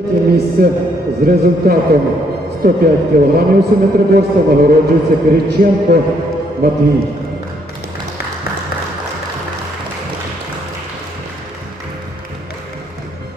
Третє місце з результатом 105 кг у сумітриборства нагороджується Кириченко Матвій.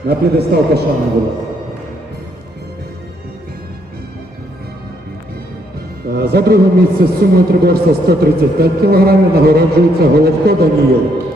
На п'єдестал будь ласка. Е, За друге місце з сумою триборства 135 кг нагороджується Головко Даніїл.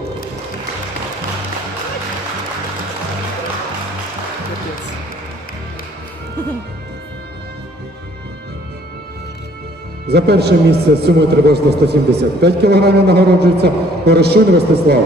За перше місце з сумою триборства 175 кг нагороджується Порощун Ростислав.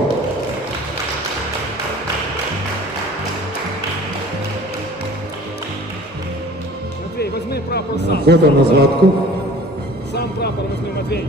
Фото на згадку. Сам прапор возьми, Матвей.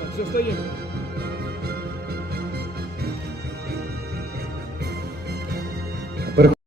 Так, все, стоим.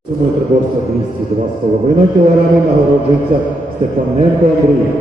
Сумою триборства 202,5 кг нагороджується Степаненко Андрій.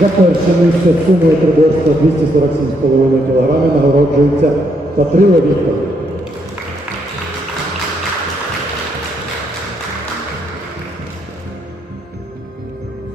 За перше місце сумою триборства 247,5 кг нагороджується Патрило Віктор.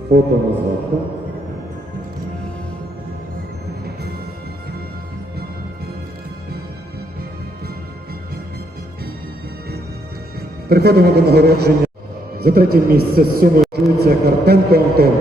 Фото на згадку. Переходимо до нагородження. За третє місце з сумою нагороджується Карпенко Антон.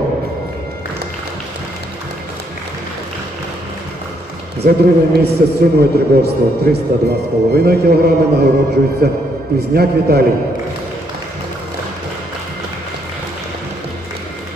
За друге місце з сумою триборства 302,5 кг нагороджується Пізняк Віталій.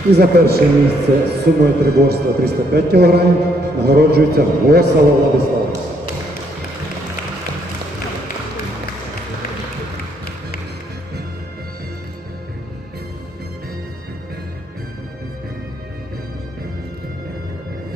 І за перше місце з сумою триборства 305 кг нагороджується Госало Владислав.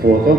Фото.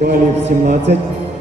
Балів 17.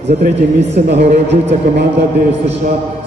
За третє місце нагороджується команда ДЮСШ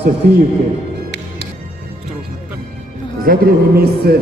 Софіївки. За друге місце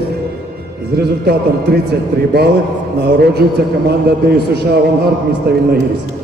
з результатом 33 бали нагороджується команда ДЮСШ Авангард міста Вільногірськ.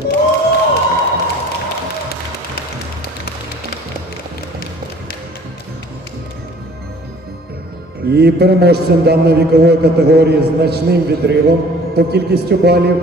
І переможцем даної вікової категорії значним відривом по кількістю балів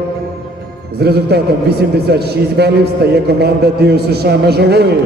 з результатом 86 балів стає команда Дію США Межової.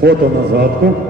Фото на згадку.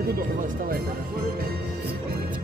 Давай, вставай.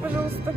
Пожалуйста.